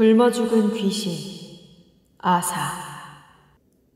굶어 죽은 귀신 아사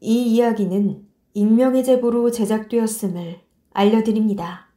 이 이야기는 익명의 제보로 제작되었음을 알려드립니다.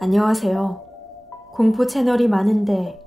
안녕하세요. 공포 채널이 많은데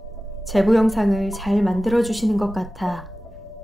제보 영상을 잘 만들어 주시는 것 같아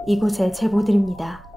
이곳에 제보드립니다.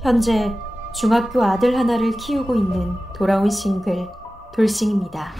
현재 중학교 아들 하나를 키우고 있는 돌아온 싱글 돌싱입니다.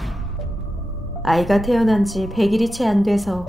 아이가 태어난 지 100일이 채 안 돼서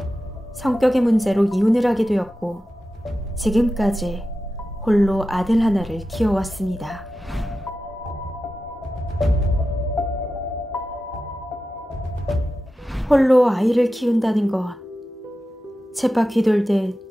성격의 문제로 이혼을 하게 되었고 지금까지 홀로 아들 하나를 키워왔습니다. 홀로 아이를 키운다는 것. 쳇바퀴 돌듯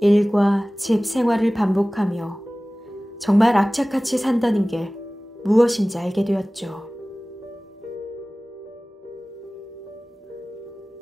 일과 집 생활을 반복하며 정말 악착같이 산다는 게 무엇인지 알게 되었죠.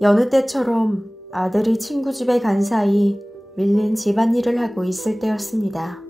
여느 때처럼 아들이 친구 집에 간 사이 밀린 집안일을 하고 있을 때였습니다.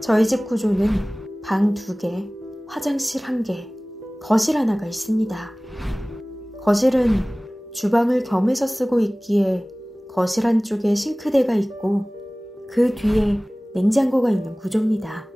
저희 집 구조는 방 두 개, 화장실 한 개, 거실 하나가 있습니다. 거실은 주방을 겸해서 쓰고 있기에 거실 한쪽에 싱크대가 있고 그 뒤에 냉장고가 있는 구조입니다.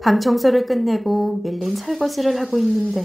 방 청소를 끝내고 밀린 설거지를 하고 있는데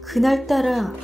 그날따라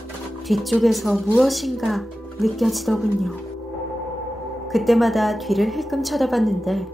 뒤쪽에서 무엇인가 느껴지더군요. 그때마다 뒤를 힐끔 쳐다봤는데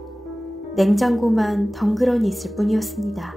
냉장고만 덩그러니 있을 뿐이었습니다.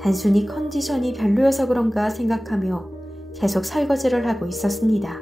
단순히 컨디션이 별로여서 그런가 생각하며 계속 설거지를 하고 있었습니다.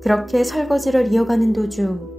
그렇게 설거지를 이어가는 도중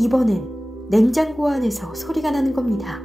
이번엔 냉장고 안에서 소리가 나는 겁니다.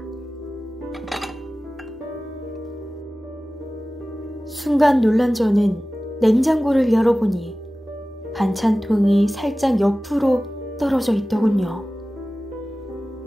순간 놀란 저는 냉장고를 열어보니 반찬통이 살짝 옆으로 떨어져 있더군요.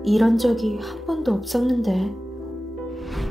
이런 적이 한 번도 없었는데.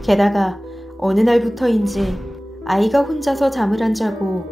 게다가 어느 날부터인지 아이가 혼자서 잠을 안 자고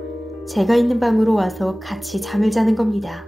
제가 있는 방으로 와서 같이 잠을 자는 겁니다.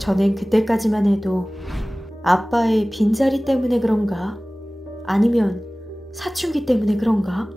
저는 그때까지만 해도 아빠의 빈자리 때문에 그런가? 아니면 사춘기 때문에 그런가?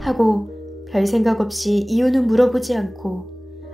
하고 별 생각 없이 이유는 물어보지 않고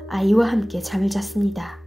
아이와 함께 잠을 잤습니다.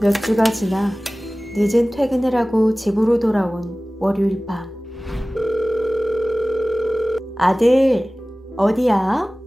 몇 주가 지나 늦은 퇴근을 하고 집으로 돌아온 월요일 밤. 아들, 어디야?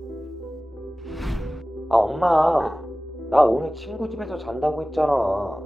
아, 엄마. 나 오늘 친구 집에서 잔다고 했잖아.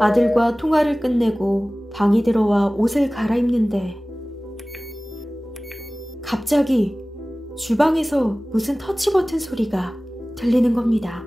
아들과 통화를 끝내고 방에 들어와 옷을 갈아입는데 갑자기 주방에서 무슨 터치 버튼 소리가 들리는 겁니다.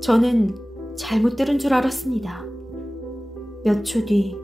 저는 잘못 들은 줄 알았습니다. 몇 초 뒤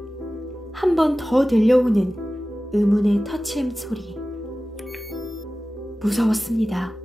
한 번 더 들려오는 의문의 터치햄 소리. 무서웠습니다.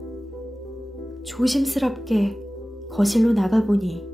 조심스럽게 거실로 나가보니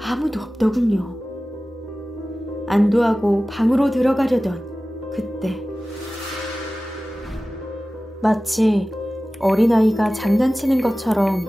아무도 없더군요. 안도하고 방으로 들어가려던 그때. 마치 어린아이가 장난치는 것처럼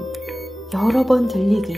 여러 번 들리기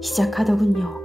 시작하더군요.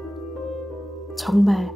정말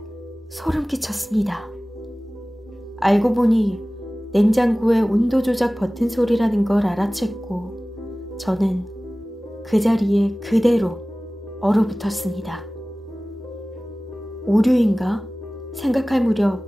소름 끼쳤습니다. 알고 보니 냉장고의 온도 조작 버튼 소리라는 걸 알아챘고 저는 그 자리에 그대로 얼어붙었습니다. 오류인가 생각할 무렵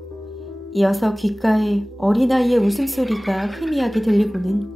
이어서 귓가에 어린아이의 웃음소리가 희미하게 들리고는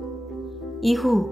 이후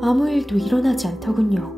아무 일도 일어나지 않더군요.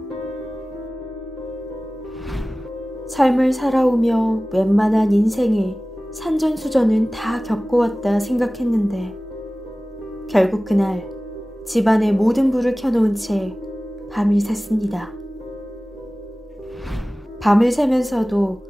삶을 살아오며 웬만한 인생에 산전수전은 다 겪어왔다 생각했는데 결국 그날 집안의 모든 불을 켜놓은 채 밤을 샜습니다. 밤을 새면서도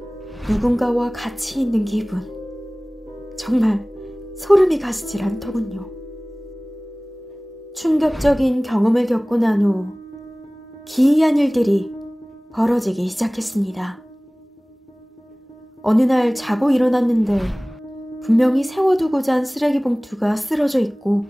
누군가와 같이 있는 기분. 정말 소름이 가시질 않더군요. 충격적인 경험을 겪고 난 후 기이한 일들이 벌어지기 시작했습니다. 어느 날 자고 일어났는데 분명히 세워두고 잔 쓰레기 봉투가 쓰러져 있고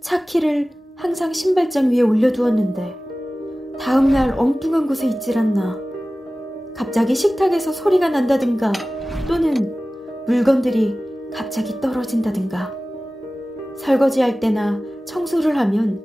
차키를 항상 신발장 위에 올려두었는데 다음날 엉뚱한 곳에 있질 않나. 갑자기 식탁에서 소리가 난다든가 또는 물건들이 갑자기 떨어진다든가. 설거지할 때나 청소를 하면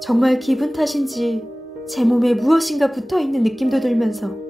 정말 기분 탓인지 제 몸에 무엇인가 붙어 있는 느낌도 들면서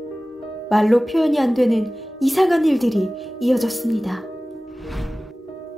말로 표현이 안 되는 이상한 일들이 이어졌습니다.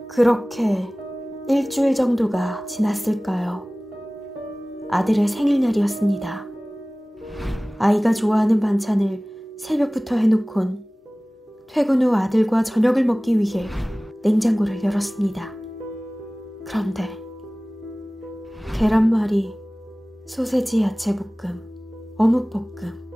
그렇게 일주일 정도가 지났을까요? 아들의 생일날이었습니다. 아이가 좋아하는 반찬을 새벽부터 해놓곤 퇴근 후 아들과 저녁을 먹기 위해 냉장고를 열었습니다. 그런데 계란말이, 소세지 야채 볶음, 어묵 볶음,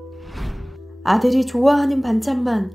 아들이 좋아하는 반찬만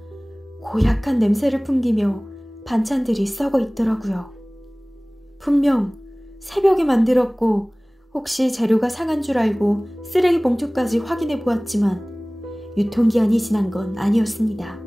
고약한 냄새를 풍기며 반찬들이 썩어 있더라고요. 분명 새벽에 만들었고 혹시 재료가 상한 줄 알고 쓰레기 봉투까지 확인해 보았지만 유통기한이 지난 건 아니었습니다.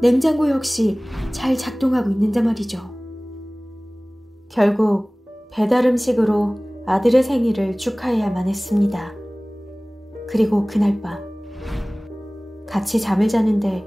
냉장고 역시 잘 작동하고 있는데 말이죠. 결국 배달 음식으로 아들의 생일을 축하해야만 했습니다. 그리고 그날 밤, 같이 잠을 자는데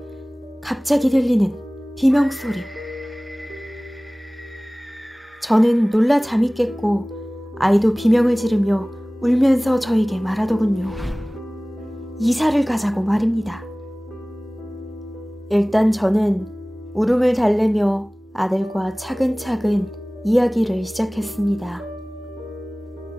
갑자기 들리는 비명 소리. 저는 놀라 잠이 깼고 아이도 비명을 지르며 울면서 저에게 말하더군요. 이사를 가자고 말입니다. 일단 저는 울음을 달래며 아들과 차근차근 이야기를 시작했습니다.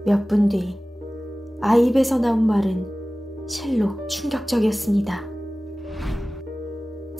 몇 분 뒤 아이 입에서 나온 말은 실로 충격적이었습니다.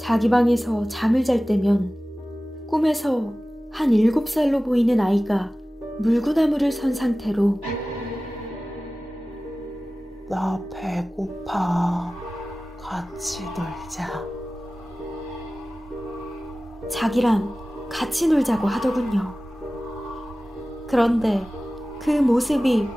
자기 방에서 잠을 잘 때면 꿈에서 한 일곱 살로 보이는 아이가 물구나무를 선 상태로 나 배고파. 같이 놀자. 자기랑 같이 놀자고 하더군요. 그런데 그 모습이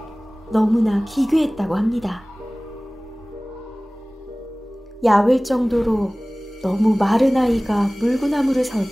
너무나 기괴했다고 합니다. 야외 정도로 너무 마른 아이가 물구나무를 선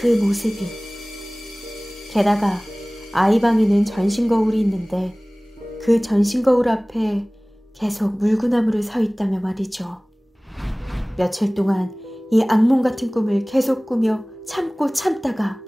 그 모습이. 게다가 아이 방에는 전신 거울이 있는데 그 전신 거울 앞에 계속 물구나무를 서 있다며 말이죠. 며칠 동안 이 악몽 같은 꿈을 계속 꾸며 참고 참다가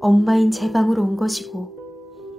엄마인 제 방으로 온 것이고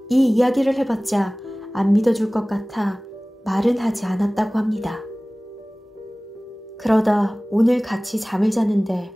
이 이야기를 해봤자 안 믿어줄 것 같아 말은 하지 않았다고 합니다. 그러다 오늘 같이 잠을 자는데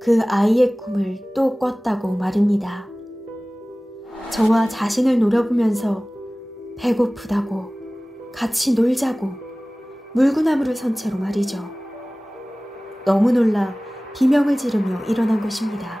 그 아이의 꿈을 또 꿨다고 말입니다. 저와 자신을 노려보면서 배고프다고 같이 놀자고 물구나무를 선 채로 말이죠. 너무 놀라 비명을 지르며 일어난 것입니다.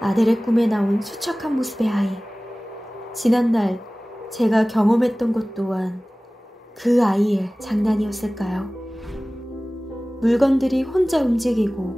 아들의 꿈에 나온 수척한 모습의 아이. 지난날 제가 경험했던 것 또한 그 아이의 장난이었을까요? 물건들이 혼자 움직이고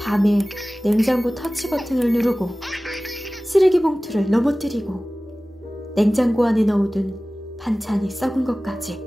밤에 냉장고 터치 버튼을 누르고 쓰레기 봉투를 넘어뜨리고 냉장고 안에 넣어둔 반찬이 썩은 것까지.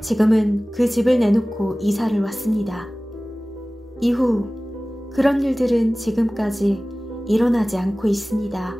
지금은 그 집을 내놓고 이사를 왔습니다. 이후 그런 일들은 지금까지 일어나지 않고 있습니다.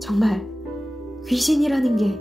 정말 귀신이라는 게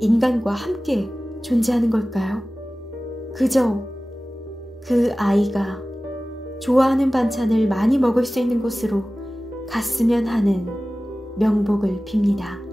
인간과 함께 존재하는 걸까요? 그저 그 아이가 좋아하는 반찬을 많이 먹을 수 있는 곳으로 갔으면 하는 명복을 빕니다.